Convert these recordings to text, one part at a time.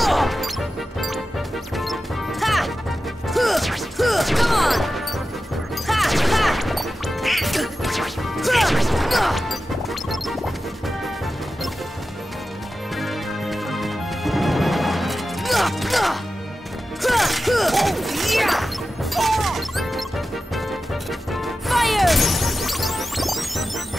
Oh!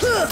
Huh!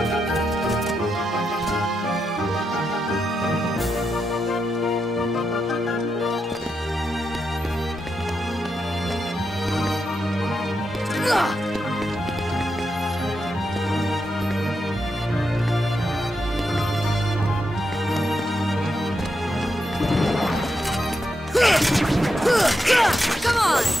Come on!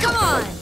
Come on!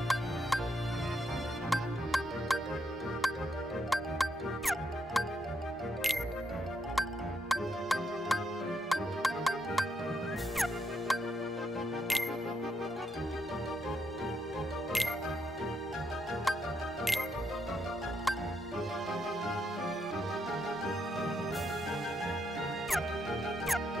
you